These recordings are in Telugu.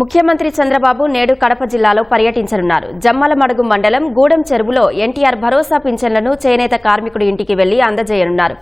ముఖ్యమంత్రి చంద్రబాబు నేడు కడప జిల్లాలో పర్యటించనున్నారు. జమ్మలమడుగు మండలం గూడెం చెరువులో ఎన్టీఆర్ భరోసా పింఛన్లను చేనేత కార్మికుడి ఇంటికి వెళ్ళి అందజేయనున్నారు.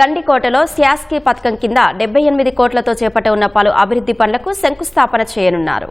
గండికోటలో శాస్కీ పథకం కింద డెబ్బై ఎనిమిది కోట్లతో చేపట్టనున్న పలు అభివృద్ధి పనులకు శంకుస్థాపన చేయనున్నారు.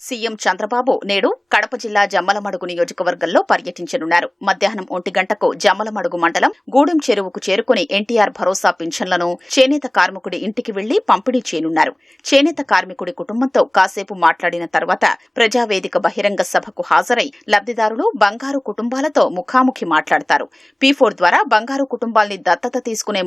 సీఎం చంద్రబాబు నేడు కడప జిల్లా జమ్మలమడుగు నియోజకవర్గంలో పర్యటించనున్నారు. మధ్యాహ్నం ఒంటి గంటకు జమ్మలమడుగు మండలం గూడెం చెరువుకు చేరుకుని ఎన్టీఆర్ భరోసా పింఛన్లను చేనేత కార్మికుడి ఇంటికి వెళ్ళి పంపిణీ చేయనున్నారు. చేనేత కార్మికుడి కుటుంబంతో కాసేపు మాట్లాడిన తర్వాత ప్రజావేదిక బహిరంగ సభకు హాజరై లబ్దిదారులు బంగారు కుటుంబాలతో ముఖాముఖి మాట్లాడతారు. పీ ఫోర్ ద్వారా బంగారు కుటుంబాల్ని దత్తత తీసుకునే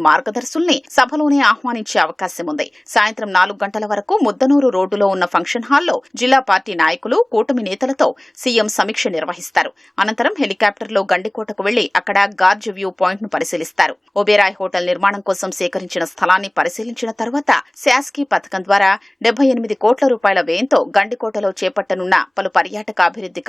మార్గదర్శుల్ని సభలోనే ఆహ్వానించే అవకాశం ఉంది సాయంత్రం నాలుగు గంటల వరకు ముద్దనూరు రోడ్డులో ఉన్న ఫంక్షన్ హాల్లో జిల్లా పార్టీ నాయకులు కూటమి నేతలతో సీఎం సమీక్ష నిర్వహిస్తారు. అనంతరం హెలికాప్టర్లో గండికోటకు వెళ్ళి అక్కడ గార్జ్ వ్యూ పాయింట్ను పరిశీలిస్తారు. ఒబేరాయ్ హోటల్ నిర్మాణం కోసం సేకరించిన స్థలాన్ని పరిశీలించిన తర్వాత శాస్కీ పథకం ద్వారా డెబ్బై ఎనిమిది కోట్ల రూపాయల వ్యయంతో గండికోటలో చేపట్టనున్న పలు పర్యాటక అభివృద్ధి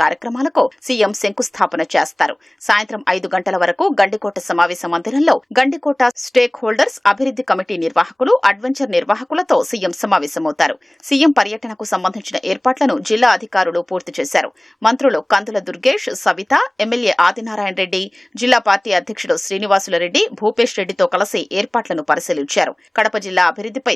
కార్యక్రమాలకు సీఎం శంకుస్థాపన చేస్తారు. సాయంత్రం ఐదు గంటల వరకు గండికోట సమావేశ మందిరంలో గండికోట స్టేక్ హోల్డర్స్ అభివృద్ధి కమిటీ నిర్వాహకులు అడ్వెంచర్ నిర్వాహకులతో సీఎం సమావేశమవుతారు. సీఎం పర్యటనకు సంబంధించిన ఏర్పాట్లను జిల్లా అధికారులు పూర్తి చేశారు. మంత్రులు కందుల దుర్గేష్ సవిత ఎమ్మెల్యే ఆదినారాయణ రెడ్డి జిల్లా పార్టీ అధ్యక్షుడు శ్రీనివాసుల రెడ్డి భూపేష్ రెడ్డితో కలిసి ఏర్పాట్లను పరిశీలించారు. కడప జిల్లా అభివృద్ధిపై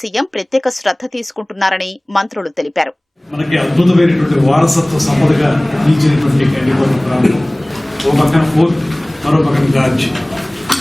సీఎం ప్రత్యేక శ్రద్ధ తీసుకుంటున్నారని మంత్రులు తెలిపారు. మనకి అద్భుతమైనటువంటి వారసత్వ సంపదగా నిలిచినటువంటి గండికోట ప్రాంతం ఓ పక్కన ఫోర్ట్ మరో పక్కన గార్జ్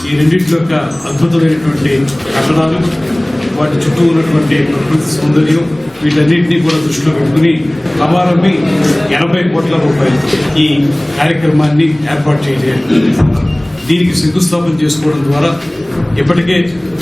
ఈ రెండింటి యొక్క అద్భుతమైనటువంటి కట్టడాలు వాటి చుట్టూ ఉన్నటువంటి ప్రకృతి సౌందర్యం వీటన్నింటినీ కూడా దృష్టిలో పెట్టుకుని రమారమ్మి ఎనభై కోట్ల రూపాయలు ఈ కార్యక్రమాన్ని ఏర్పాటు చేయలేదు. దీనికి శంకుస్థాపన చేసుకోవడం ద్వారా ఇప్పటికే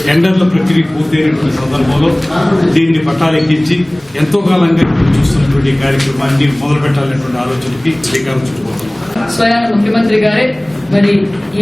టెండర్ల ప్రక్రియ పూర్తయినటువంటి సందర్భంలో దీన్ని పట్టాలెక్కించి ఎంతో కాలంగా చూస్తున్నటువంటి కార్యక్రమాన్ని మొదలు పెట్టాలనేటువంటి ఆలోచనకి శ్రీకారం చుట్టుకోతున్నాం స్వయాన ముఖ్యమంత్రి గారే మరి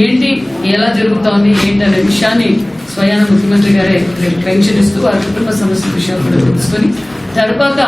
ఏంటి ఎలా జరుగుతోంది ఏంటి అనే విషయాన్ని స్వయాన ముఖ్యమంత్రి గారే రేపు పెన్షన్ ఇస్తూ వారి కుటుంబ సమస్య విషయాలు కూడా తెలుసుకొని తర్వాత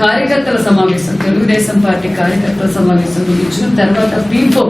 కార్యకర్తల సమావేశం తెలుగుదేశం పార్టీ కార్యకర్తల సమావేశం ఇచ్చిన తర్వాత పీపో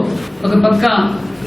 ఒక పక్క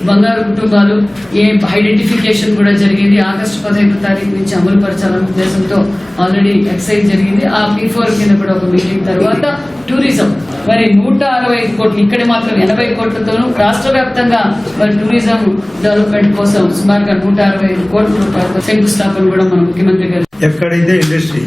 బంగారు కుటుంబాలు ఏ ఐడెంటిఫికేషన్ కూడా జరిగింది. ఆగస్టు పదహైదు తారీఖు నుంచి అమలు పరచాలనే ఉద్దేశంతో ఆల్రెడీ ఎక్సైజ్ జరిగింది. ఆ పీ ఫోర్ కింద కూడా ఒక మీటింగ్ తర్వాత టూరిజం మరి నూట అరవై ఐదు కోట్లు ఇక్కడ మాత్రం ఎనభై కోట్లతోనూ రాష్ట్ర వ్యాప్తంగా మరి టూరిజం డెవలప్మెంట్ కోసం సుమారుగా నూట అరవై ఐదు కోట్ల రూపాయలతో శంకుస్థాపన కూడా మన ముఖ్యమంత్రి గారు ఎక్కడైతే ఇండస్ట్రీ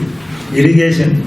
ఇరిగేషన్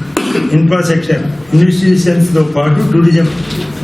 ఇన్ఫ్రాస్ట్రక్చర్ ఇన్వెస్టిగేషన్స్తో పాటు టూరిజం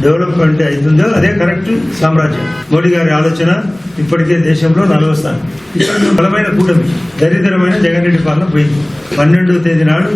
డెవలప్మెంట్ అవుతుందో అదే కరెక్ట్ సామ్రాజ్యం. మోడీ గారి ఆలోచన ఇప్పటికే దేశంలో నలభై స్థానం. ఇక్కడ బలమైన కూటమి దరిద్రమైన జగన్ రెడ్డి పాలన పోయింది. పన్నెండో తేదీ నాడు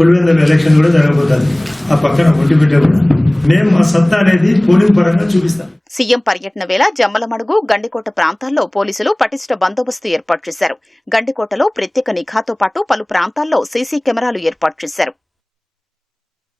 పులివెందుల ఎలక్షన్ కూడా జరగబోతుంది. ఆ పక్కన ఒంటిబిడ్డ కూడా. మేము మా సత్తా అనేది పోలింగ్ పరంగా చూపిస్తాం. సీఎం పర్యటన వేళ జమ్మలమడుగు గండికోట ప్రాంతాల్లో పోలీసులు పటిష్ట బందోబస్తు ఏర్పాటు చేశారు. గండికోటలో ప్రత్యేక నిఘాతో పాటు పలు ప్రాంతాల్లో సీసీ కెమెరాలు ఏర్పాటు చేశారు.